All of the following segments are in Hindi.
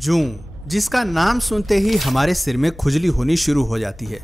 जू, जिसका नाम सुनते ही हमारे सिर में खुजली होनी शुरू हो जाती है।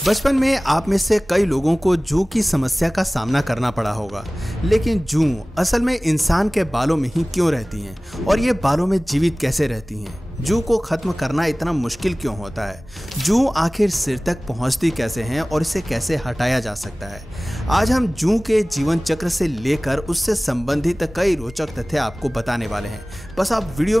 बचपन में आप में से कई लोगों को जू की समस्या का सामना करना पड़ा होगा। लेकिन जू असल में इंसान के बालों में ही क्यों रहती हैं? और ये बालों में जीवित कैसे रहती हैं? जू को खत्म करना इतना मुश्किल क्यों होता है? जू आखिर सिर तक पहुँचती कैसे हैं और इसे कैसे हटाया जा सकता है? आज हम जू के जीवन चक्र से लेकर उससे संबंधित कई रोचक तथ्य आपको बताने वाले हैं। बस आप वीडियो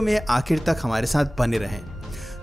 में आखिर तक हमारे साथ बने रहें।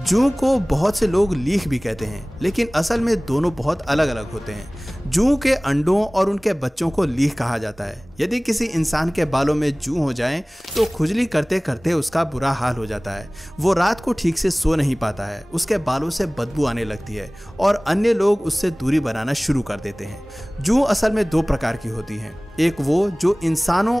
जू को बहुत से लोग लीख भी कहते हैं, लेकिन असल में दोनों बहुत अलग अलग होते हैं। जू के अंडों और उनके बच्चों को लीख कहा जाता है। यदि किसी इंसान के बालों में जू हो जाए तो खुजली करते करते उसका बुरा हाल हो जाता है। वो रात को ठीक से सो नहीं पाता है, उसके बालों से बदबू आने लगती है और अन्य लोग उससे दूरी बनाना शुरू कर देते हैं। जू असल में दो प्रकार की होती हैं, एक वो जो इंसानों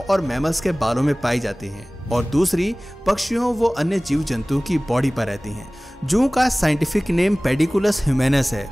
और मैमल्स के बालों में पाई जाती हैं। और दूसरी, पक्षियों व अन्य जीव जंतुओं की बॉडी पर रहती हैं, जू का साइंटिफिक नेम पेडिकुलस ह्यूमेनस है।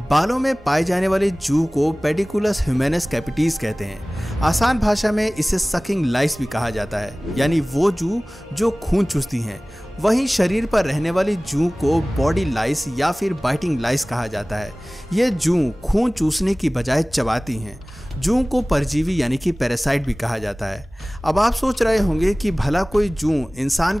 बालों में पाए जाने वाले जू को पेडिकुलस ह्यूमेनस कैपिटीज कहते हैं। आसान भाषा में इसे सकिंग लाइस भी कहा जाता है, यानी वो जू जो खून चूसती हैं वहीं शरीर पर रहने वाली जू को बॉडी लाइस या फिर बाइटिंग लाइस कहा जाता है। ये जू खून चूसने की बजाय चबाती हैं। जू को परजीवी यानी कि पैरासाइट भी कहा जाता है। अब आप सोच रहे होंगे कि भला कोई जू इंसान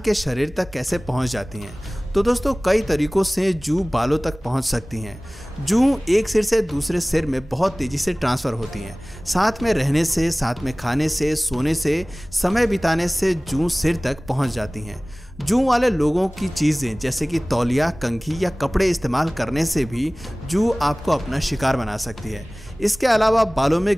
के शरीर तक कैसे पहुँच जाती हैं? तो दोस्तों, कई तरीकों से जू बालों तक पहुँच सकती हैं। जू एक सिर से दूसरे सिर में बहुत तेज़ी से ट्रांसफ़र होती हैं। साथ में रहने से, साथ में खाने से, सोने से, समय बिताने से जू सिर तक पहुँच जाती हैं। जू वाले लोगों की चीज़ें, जैसे कि तौलिया, कंघी या कपड़े इस्तेमाल करने से भी जू आपको अपना शिकार बना सकती है। इसके अलावा बालों में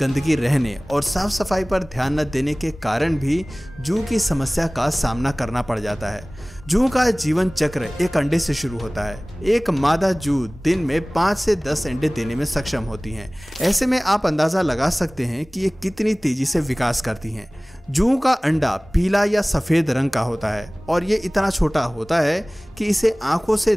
गंदगी रहने और साफ़ सफ़ाई पर ध्यान न देने के कारण भी जू की समस्या का सामना करना पड़ जाता है। जू का जीवन चक्र एक अंडे से शुरू होता है। एक मादा जू दिन में पाँच से दस अंडे देने में सक्षम होती हैं। ऐसे में आप अंदाज़ा लगा सकते हैं कि ये कितनी तेज़ी से विकास करती हैं। जू का अंडा पीला या सफ़ेद रंग का होता है और ये इतना छोटा होता है कि इसे आँखों से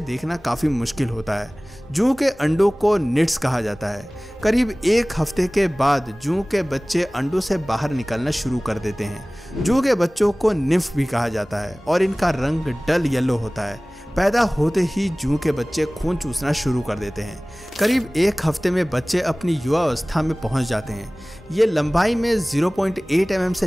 देखना काफ़ी मुश्किल होता है। जू के अंडों को निट्स कहा जाता है। करीब एक हफ़्ते के बाद जू के बच्चे अंडों से बाहर निकलना शुरू कर देते हैं। जू के बच्चों को निम्फ भी कहा जाता है और इनका रंग डल येलो होता है। पैदा होते ही जू के बच्चे खून चूसना शुरू कर देते हैं। करीब एक हफ़्ते में बच्चे अपनी युवा अवस्था में पहुँच जाते हैं। ये लंबाई में 0.8 पॉइंट mm से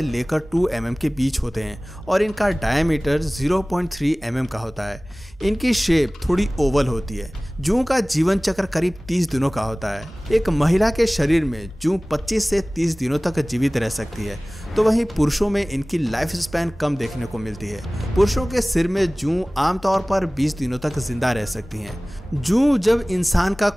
लेकर 2 mm के बीच होते हैं और इनका डायमीटर 0.3 पॉइंट mm का होता है। इनकी शेप थोड़ी ओवल होती है। जू का जीवन चक्र करीब 30 दिनों का होता है। एक महिला के शरीर में जू 25 से 30 दिनों तक जीवित रह सकती है तो वहीं पुरुषों में इनकी लाइफ स्पैन कम देखने को मिलती है। पुरुषों के सिर में जू आमतौर पर 20 दिनों तक ज़िंदा रह सकती हैं। जू जब इंसान का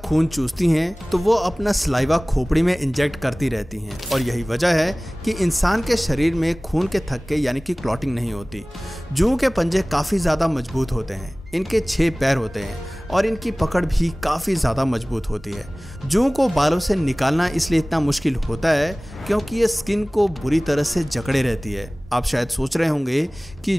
खून चूसती हैं तो वो अपना सलाइवा खोपड़ी में इंजेक्ट करती रहती हैं। और यही वजह है कि इंसान के शरीर में खून के थक्के यानी कि क्लॉटिंग नहीं होती। जू के पंजे काफ़ी ज़्यादा मज़बूत होते हैं, इनके छह पैर होते हैं। और इनकी पकड़ भी काफ़ी ज़्यादा मज़बूत होती है। जू को बालों से निकालना इसलिए इतना मुश्किल होता है, क्योंकि ये स्किन को बुरी तरह से जकड़े रहती है। आप शायद सोच रहे होंगे कि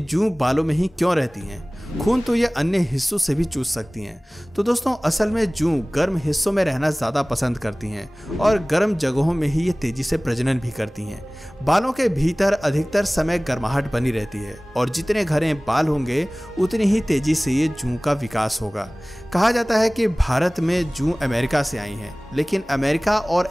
जू बालों में ही क्यों रहती हैं? खून तो ये अन्य हिस्सों से भी चूस सकती हैं। तो दोस्तों, असल में जू गर्म हिस्सों में रहना ज़्यादा पसंद करती हैं और गर्म जगहों में ही ये तेज़ी से प्रजनन भी करती हैं। बालों के भीतर अधिकतर समय गर्माहट बनी रहती है और जितने घरे बाल होंगे, उतनी ही तेज़ी से ये जू का विकास होगा। कहा जाता है कि भारत में जू अमेरिका से आई हैं, लेकिन अमेरिका और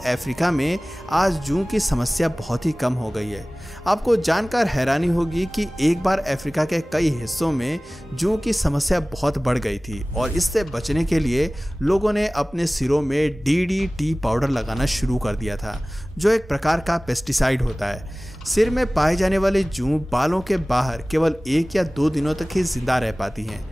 अफ्रीका में आज जू की समस्या बहुत ही कम हो गई है। आपको जानकर हैरानी होगी कि एक बार अफ्रीका के कई हिस्सों में जू की समस्या बहुत बढ़ गई थी और इससे बचने के लिए लोगों ने अपने सिरों में डीडीटी पाउडर लगाना शुरू कर दिया था, जो एक प्रकार का पेस्टिसाइड होता है। सिर में पाए जाने वाले जू बालों के बाहर केवल एक या दो दिनों तक ही ज़िंदा रह पाती हैं।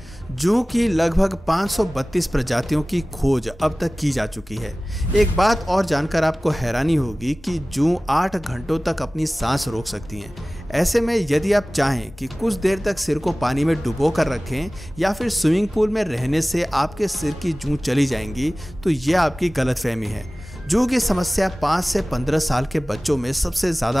जू की लगभग 532 प्रजातियों की खोज अब तक की जा चुकी है। एक बात और जानकर आपको हैरानी होगी कि जू आठ घंटों तक अपनी सांस रोक सकती हैं ऐसे में यदि आप चाहें कि कुछ देर तक सिर को पानी में डुबो कर रखें या फिर स्विमिंग पूल में रहने से आपके सिर की जू चली जाएँगी तो यह आपकी गलतफहमी है। जू की समस्या पाँच से पंद्रह साल के बच्चों में सबसे ज़्यादा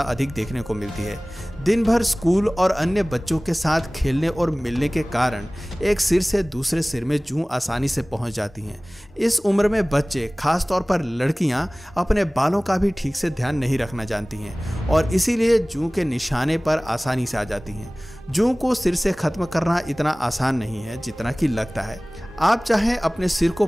अधिक देखने को मिलती है। दिन भर स्कूल और अन्य बच्चों के साथ खेलने और मिलने के कारण एक सिर से दूसरे सिर में जू आसानी से पहुँच जाती हैं। इस उम्र में बच्चे, खासतौर पर लड़कियाँ, अपने बालों का भी ठीक से ध्यान नहीं रखना जानती हैं और इसीलिए जू के निशाने पर आसानी से आ जाती हैं। जू को सिर से खत्म करना इतना आसान नहीं है जितना कि लगता है। आप चाहे अपने सिर को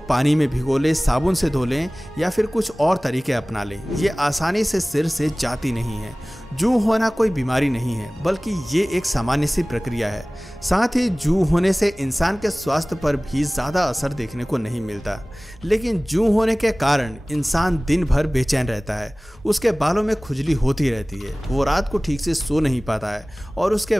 पानी में भिगो लें, साबुन से धो लें या फिर कुछ और तरीके अपना लें, ये आसानी से सिर से जाती नहीं है। जू होना कोई बीमारी नहीं है, बल्कि ये एक सामान्य सी प्रक्रिया है। साथ ही जू होने से इंसान के स्वास्थ्य पर भी ज़्यादा असर देखने को नहीं मिलता। लेकिन जू होने के कारण इंसान दिन भर बेचैन रहता है। उसके बालों में खुजली होती रहती है। वो रात को ठीक से सो नहीं पाता है और उसके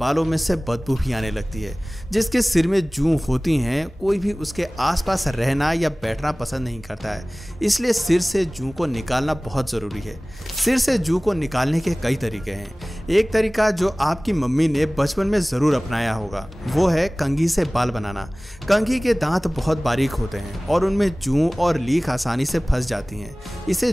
बालों में से बदबू भी आने लगती है। जिसके सिर में जू होती हैं, कोई भी उसके आसपास रहना या बैठना पसंद नहीं करता है। इसलिए सिर से जू को निकालना बहुत ज़रूरी है। सिर से जू को निकालने के कई हैं। एक तरीका जो आपकी मम्मी ने बचपन में ज़रूर अपनाया होगा, वो है कंघी से बाल बनाना। कंघी के दांत बहुत बारीक होते हैं और उनमें जू और लीक आसानी से फंस जाती हैं। इसे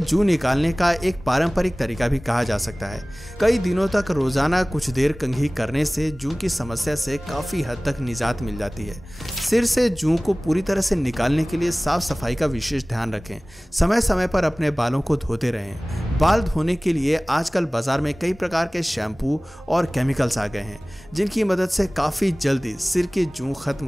जू निकालने का एक पारंपरिक तरीका भी कहा जा सकता है। कई दिनों तक रोज़ाना कुछ देर कंघी करने से जू की समस्या से काफ़ी हद तक निजात मिल जाती है। सिर से जू को पूरी तरह से निकालने के लिए साफ़ सफ़ाई का विशेष ध्यान रखें। समय समय पर अपने बालों को धोते रहें। बाल धोने के लिए आजकल बाज़ार में कई प्रकार के शैम्पू और केमिकल्स आ गए हैं, जिनकी मदद से काफ़ी जल्दी सिर की जू खत्म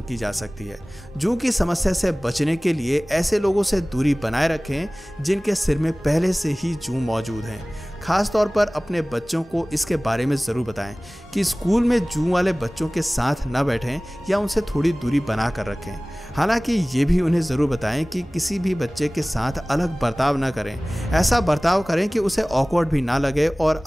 की जा सकती है। जू की समस्या से बचने के लिए ऐसे लोगों से दूरी बनाए रखें जिनके सिर में पहले से ही जू मौजूद हैं। खास तौर पर अपने बच्चों को इसके बारे में ज़रूर बताएँ कि स्कूल में जू वाले बच्चों के साथ न बैठें या उनसे थोड़ी दूरी बना कर रखें। हालाँकि ये भी उन्हें ज़रूर बताएँ कि किसी भी बच्चे के साथ अलग बर्ताव न करें। ऐसा बर्ताव करें कि उसे ऑकवर्ड भी ना लगे और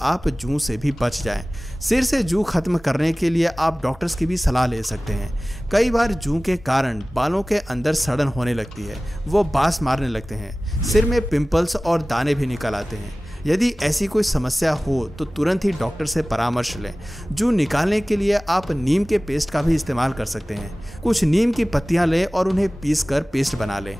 आप जू से भी बच जाएँ। सिर से जू खत्म करने के लिए आप डॉक्टर्स की भी सलाह ले सकते हैं। कई बार जू के कारण बालों के अंदर सड़न होने लगती है, वो बाँस मारने लगते हैं। सिर में पिंपल्स और दाने भी निकल आते हैं। यदि ऐसी कोई समस्या हो तो तुरंत ही डॉक्टर से परामर्श लें, जू निकालने के लिए आप नीम के पेस्ट का भी इस्तेमाल कर सकते हैं। कुछ नीम की पत्तियाँ लें और उन्हें पीस कर पेस्ट बना लें।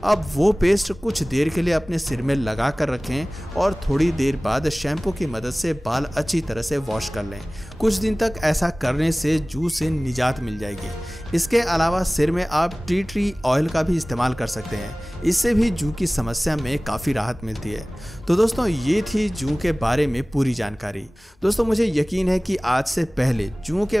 अब वो पेस्ट कुछ देर के लिए अपने सिर में लगा कर रखें और थोड़ी देर बाद शैम्पू की मदद से बाल अच्छी तरह से वॉश कर लें। कुछ दिन तक ऐसा करने से जू से निजात मिल जाएगी। इसके अलावा सिर में आप टी ट्री ऑयल का भी इस्तेमाल कर सकते हैं। इससे भी जू की समस्या में काफ़ी राहत मिलती है। तो दोस्तों, ये थी जू के बारे में पूरी जानकारी। दोस्तों, मुझे यकीन है कि आज से पहले जू के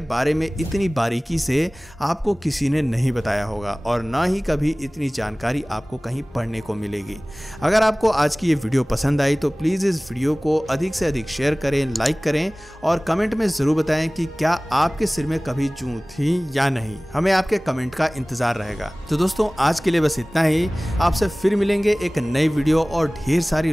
बारे में इतनी बारीकी से आपको किसी ने नहीं बताया होगा और ना ही कभी इतनी जानकारी आपको कहीं पढ़ने को मिलेगी। अगर आपको आज की ये वीडियो पसंद आई तो प्लीज़ इस वीडियो को अधिक से अधिक शेयर करें, लाइक करें और कमेंट में ज़रूर बताएँ कि क्या आपके सिर में कभी जू थी या नहीं। हमें आपके कमेंट का इंतज़ार रहेगा। तो दोस्तों, आज के लिए बस इतना ही। आपसे फिर मिलेंगे एक नई वीडियो और ढेर सारी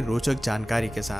रोचक जानकारी के साथ।